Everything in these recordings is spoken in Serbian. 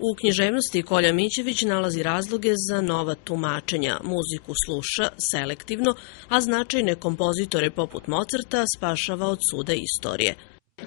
U književnosti Kolja Mićević nalazi razloge za nova tumačenja. Muziku sluša selektivno, a značajne kompozitore poput Mozarta spašava od suda istorije.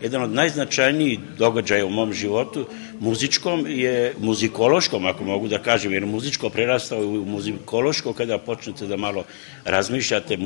Jedan od najznačajnijih događaja u mom životu, muzičkom, je muzikološkom, ako mogu da kažem, jer muzičko prerasta u muzikološko kada počnete da malo razmišljate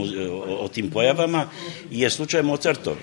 o tim pojavama, je slučaj Mozartov.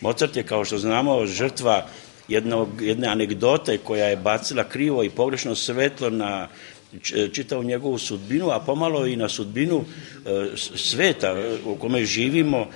Mozart je, kao što znamo, žrtva jednog, jedne anegdote koja je bacila krivo i pogrešno svetlo na čitavu njegovu sudbinu, a pomalo i na sudbinu e, sveta u kome živimo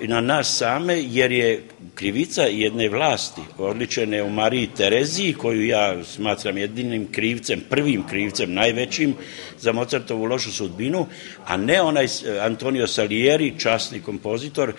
i na nas same, jer je krivica jedne vlasti odličene u Mariji Tereziji, koju ja smatram jedinim krivcem, prvim krivcem, najvećim za Mozartovu lošu sudbinu, a ne onaj Antonio Salieri, časni kompozitor,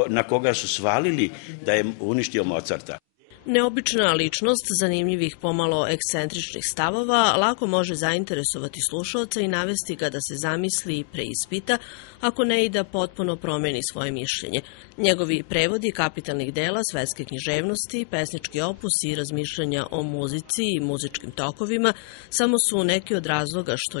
na koga su svalili da je uništio Mozarta. Neobična ličnost zanimljivih pomalo ekscentričnih stavova lako može zainteresovati slušalca i navesti ga da se zamisli i preispita, ako ne i da potpuno promeni svoje mišljenje. Njegovi prevodi kapitalnih dela svetske književnosti, pesnički opus i razmišljanja o muzici i muzičkim tokovima samo su neki od razloga što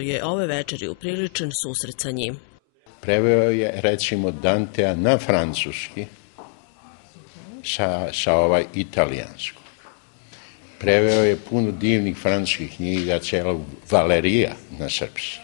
je ove večeri upriličen susret sa njim. Preveo je recimo Dantea na francuski, sa, ovaj italijanskog. Preveo je puno divnih francuskih knjiga, celog Valerija na srpski.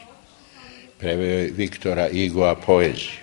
Preveo je Viktora Igoa poeziju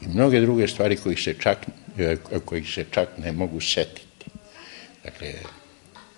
i mnoge druge stvari kojih se čak, e, kojih se čak ne mogu setiti. Dakle,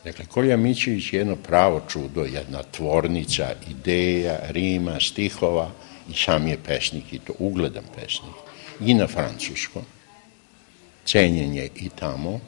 dakle Kolja Mićević je jedno pravo čudo, jedna tvornica ideja, rima, stihova i sam je pesnik i to ugledan pesnik i na francuskom cenjen je i tamo,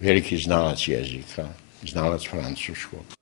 veliki znalac jezika, znalac francuskog.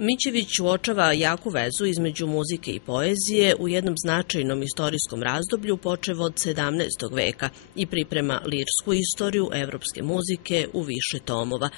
Mićević uočava jaku vezu između muzike i poezije u jednom značajnom istorijskom razdoblju počev od 17. veka i priprema lirsku istoriju evropske muzike u više tomova.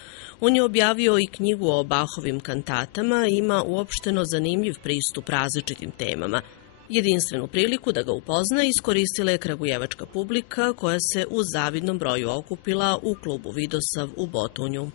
On je objavio i knjigu o Bahovim kantatama i ima uopšteno zanimljiv pristup različitim temama – Jedinstvenu priliku da ga upozna iskoristila je kragujevačka publika koja se u zavidnom broju okupila u klubu Vidosav u Botunju.